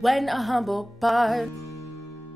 when a humble bard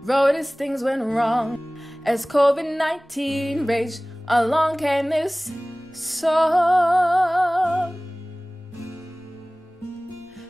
wrote as things went wrong. As COVID 19 raged, along came this song.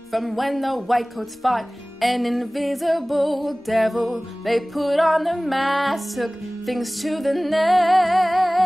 From when the white coats fought an invisible devil, they put on the mask, took things to the next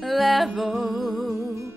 level.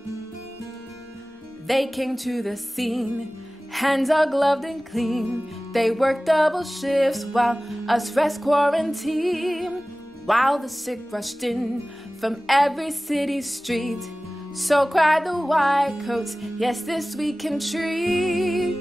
They came to the scene Hands are gloved and clean. They work double shifts while us rest quarantine. While the sick rushed in from every city street. So cried the white coats, yes, this we can treat.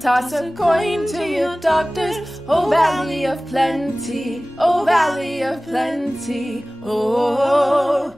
Toss a coin to your doctors, oh valley of plenty, oh valley of plenty, oh.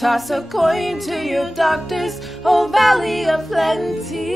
Toss a coin to your doctors, oh valley of plenty.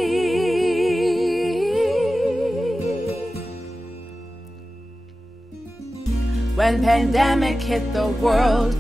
When pandemic hit the world,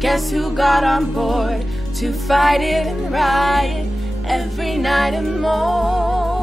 guess who got on board to fight it and ride it every night and more?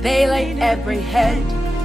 They laid every head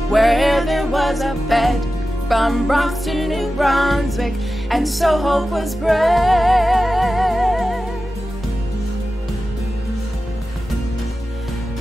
where there was a bed from Bronx to New Brunswick, and so hope was bred.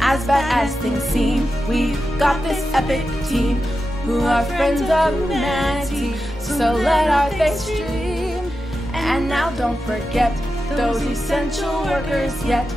As bad as things seem, we've got this epic team who are friends of humanity. So let our faith stream. And now don't forget those essential workers yet.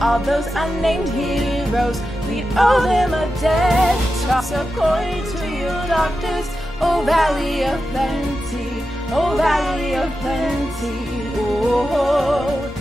All those unnamed heroes, we owe them a debt. Toss a coin to you, doctors Oh, valley of plenty, oh, valley of plenty, oh.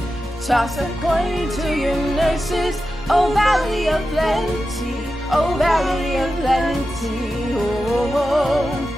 Toss a coin to your nurses, oh, valley of plenty, oh, valley of plenty, oh.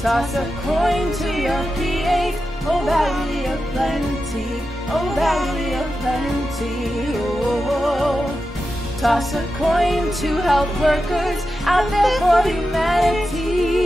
Toss a coin to your PA, oh, valley of plenty, oh, valley of plenty, oh. Toss a coin to help workers out there for humanity.